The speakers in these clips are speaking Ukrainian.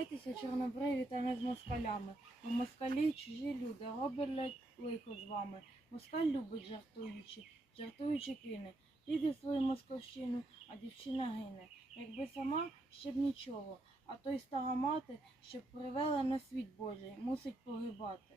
Кохайтеся чорнобриві та не з москалями, бо москалі чужі люди, роблять лихо з вами. Москаль любить жартуючи, жартуючи кине. Піде в свою московщину, а дівчина гине. Якби сама, ще б нічого, а той стара мати, щоб привела на світ Божий, мусить погибати.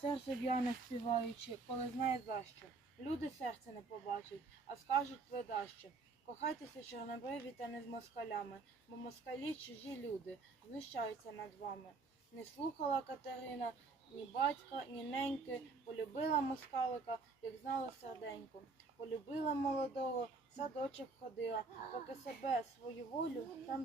Серце в'яне співаючи, коли знає за що. Люди серце не побачать, а скажуть ледащо. Кохайтеся чорнобриві та не з москалями, бо москалі чужі люди, знущаються над вами. Не слухала Катерина ні батька, ні неньки, полюбила москалика, як знала серденько. Полюбила молодого, в садочок ходила, поки себе свою волю там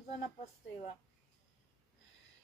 занапастила.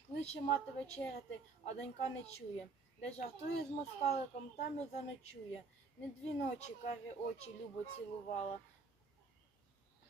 Кличе мати вечеряти, а донька не чує. Де жартує з москаликом, там і заночує. Не дві ночі карі очі любо цілувала.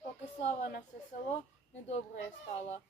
Поки слава на все село недобре стала.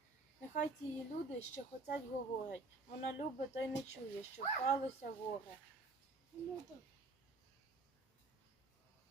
Нехай ті люди, що хотять, говорять. Вона любить та й не чує, що вкралися горе.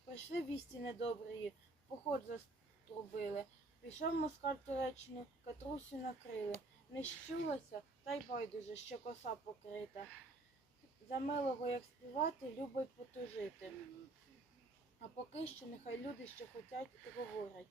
Прийшли вісті недобрі, поход заструбили. Пішов москаль в Туреччину, Катрусю накрили. Не щулася, та й байдуже, що коса покрита. За милого, як співати, любить потужити. А поки що нехай люди, що хотять, говорять.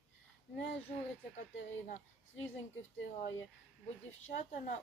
Не журиться Катерина, слізоньки втирає, бо дівчата на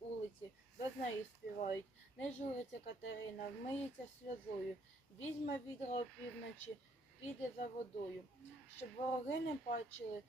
вулиці без неї співають. Не журиться Катерина, вмиється сльозою, візьме відра опівночі, піде за водою. Щоб вороги не бачили,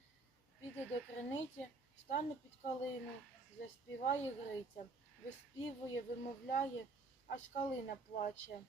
піде до криниці, стане під калину, заспіває Гриця, виспівує, вимовляє, аж калина плаче.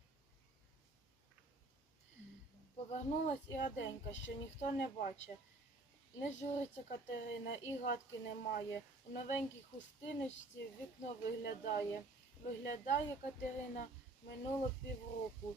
Повернулась і раденька, що ніхто не бачить. Не журиться Катерина, і гадки немає. У новенькій хустиночці вікно виглядає. Виглядає Катерина, минуло півроку.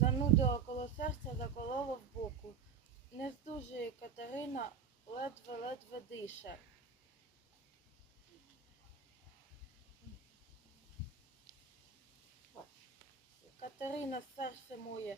Занудила коло серця, заколола в боку. Не здужує Катерина, ледве-ледве дише. Катерина, серце моє,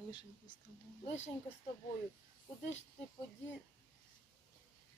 Лишенько з тобою. лишенько з тобою. Куди ж ти поді...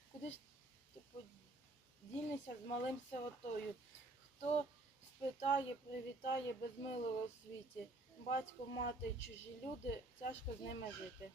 Куди ж ти подінешся з малим сиротою? Хто спитає, привітає без милого у світі? Батько, мати, чужі люди, тяжко з ними жити.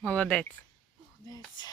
Молодець. Молодець.